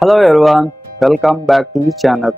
Hello everyone, welcome back to the channel.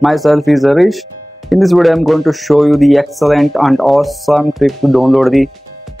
Myself is Arish. In this video, I'm going to show you the excellent and awesome trick to download the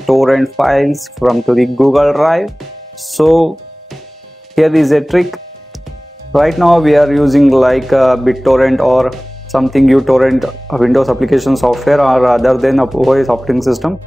torrent files from to the Google Drive. So here is a trick. Right now we are using like uh, BitTorrent or something uTorrent Windows application software or other than a OS operating system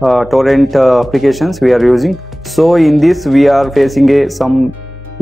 uh, torrent uh, applications we are using. So in this we are facing a some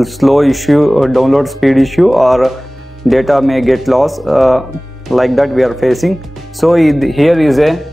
slow issue or download speed issue or data may get lost uh, like that we are facing. So it, here is a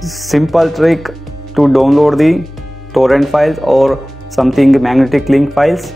simple trick to download the torrent files or something magnetic link files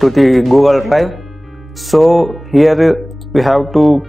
to the google drive. So here we have to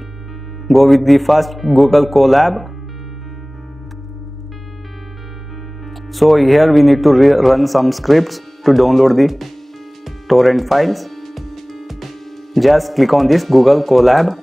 go with the first google colab. So here we need to run some scripts to download the torrent files. Just click on this google colab.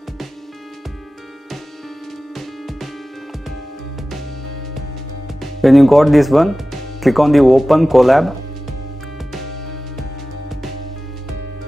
When you got this one click on the open colab.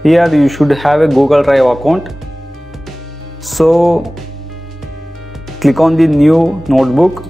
Here you should have a google drive account. So click on the new notebook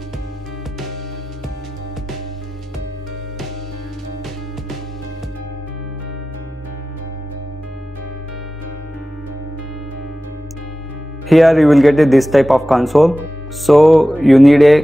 here you will get this type of console. So you need a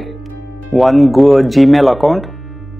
one gmail account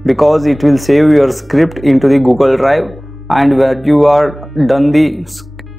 because it will save your script into the google drive and where you are done the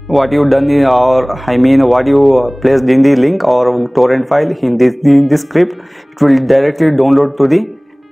what you done in, or i mean what you placed in the link or torrent file in this in this script it will directly download to the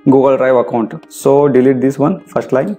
google drive account. So delete this one first line.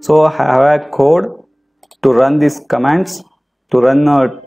So I have a code to run these commands to run uh,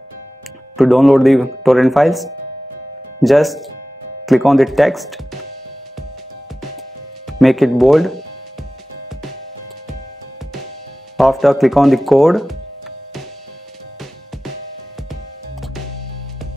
to download the torrent files. Just click on the text. Make it bold. After click on the code.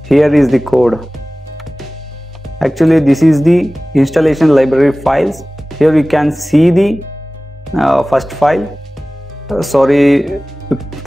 Here is the code. Actually this is the installation library files. Here we can see the uh, first file. Uh, sorry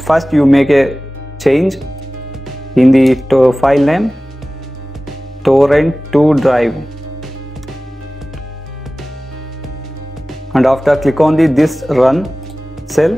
first you make a change in the file name torrent to drive. And after click on the this run cell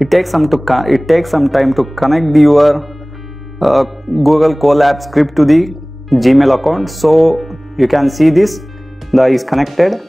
it takes some to it takes some time to connect the, your uh, google colab script to the gmail account. So you can see this the is connected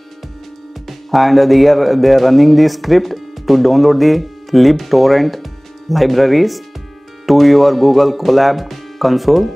and they are they are running the script to download the libtorrent libraries to your google colab console.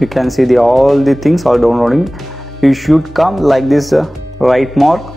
You can see the all the things are downloading. You should come like this uh, right mark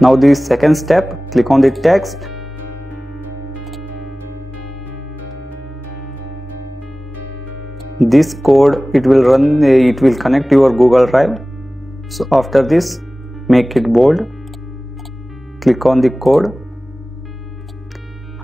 now the second step click on the text. This code it will run eh, it will connect your google drive. So after this make it bold. Click on the code.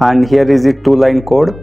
And here is the two line code.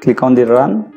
Click on the run.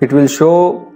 It will show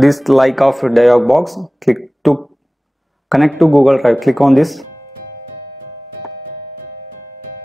this like of dialog box click to connect to google drive. Click on this.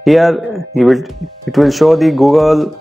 Here you will it will show the google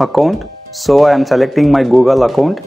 account. So i am selecting my google account.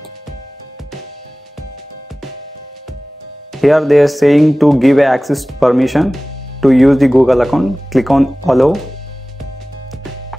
Here they are saying to give access permission to use the google account. Click on allow.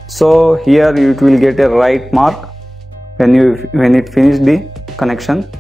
So here it will get a right mark when you when it finish the connection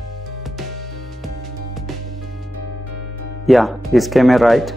yeah this came right.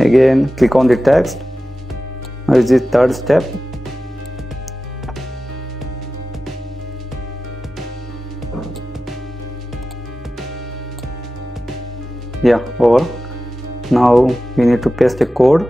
Again click on the text. Now is the third step. Yeah over. Now we need to paste the code.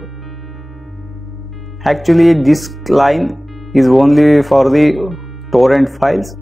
Actually this line is only for the torrent files.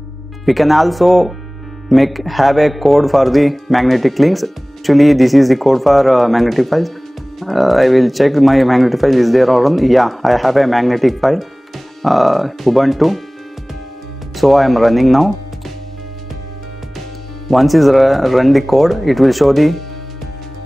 We can also make have a code for the magnetic links. Actually this is the code for uh, magnetic files. Uh, I will check my magnetic file is there or not. Yeah I have a magnetic file uh, Ubuntu. So I am running now. Once is run the code it will show the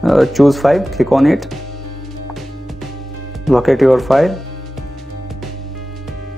uh, choose file click on it. Locate your file.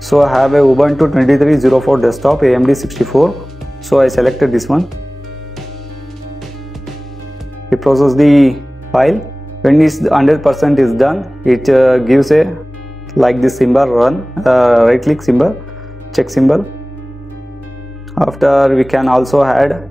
So I have a Ubuntu 2304 desktop AMD 64 so I selected this one. It process the file. When this 100% is done it uh, gives a like this symbol run uh, right click symbol check symbol. After we can also add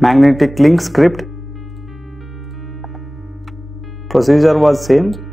magnetic link script. Procedure was same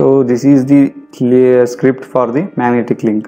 so this is the script for the magnetic link.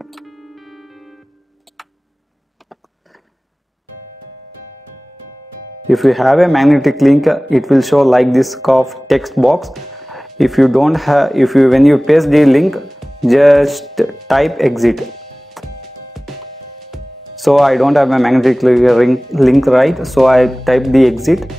If you have a magnetic link it will show like this of text box. If you don't have if you when you paste the link just type exit. So I don't have my magnetic link right? So I type the exit.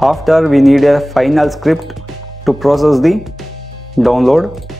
After we need a final script to process the download.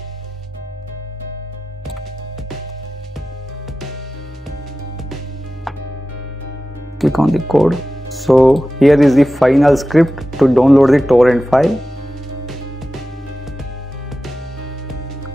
Click on the code. So here is the final script to download the torrent file.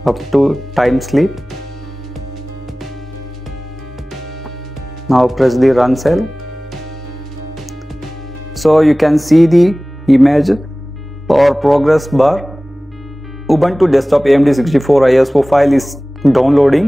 Up to time sleep. Now press the run cell. So you can see the image or progress bar ubuntu desktop amd 64 ISO file is downloading.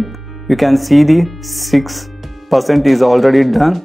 You can see the 6% is already done.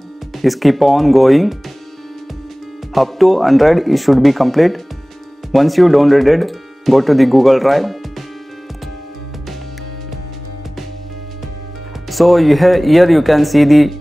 Is keep on going. Up to 100 it should be complete. Once you downloaded go to the google drive. So here you can see the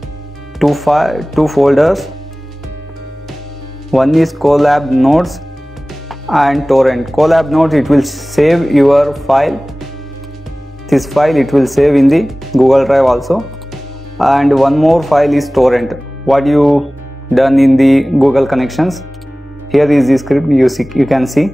two file two folders. One is colab nodes and torrent. Colab nodes it will save your file. This file it will save in the google drive also. And one more file is torrent. What you done in the google connections? Here is the script you see you can see.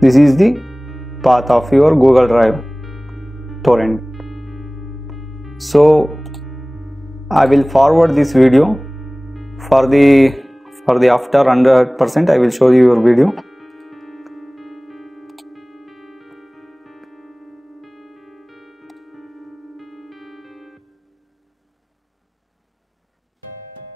This is the path of your Google Drive torrent. So I will forward this video for the for the after 100% I will show you your video.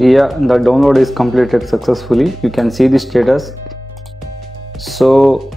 Yeah the download is completed successfully. You can see the status. So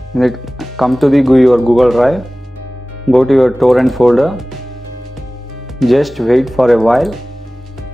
come to the your google drive go to your torrent folder. Just wait for a while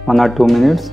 one or two minutes.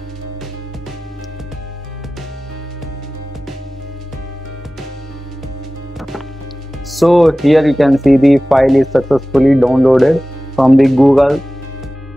So here you can see the file is successfully downloaded from the google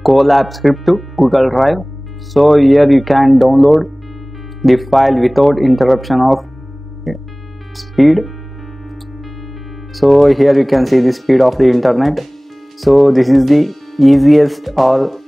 colab script to google drive so here you can download the file without interruption of speed. So here you can see the speed of the internet. So this is the easiest or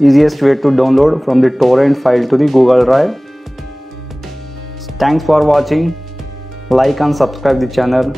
easiest way to download from the torrent file to the google drive. Thanks for watching. Like and subscribe the channel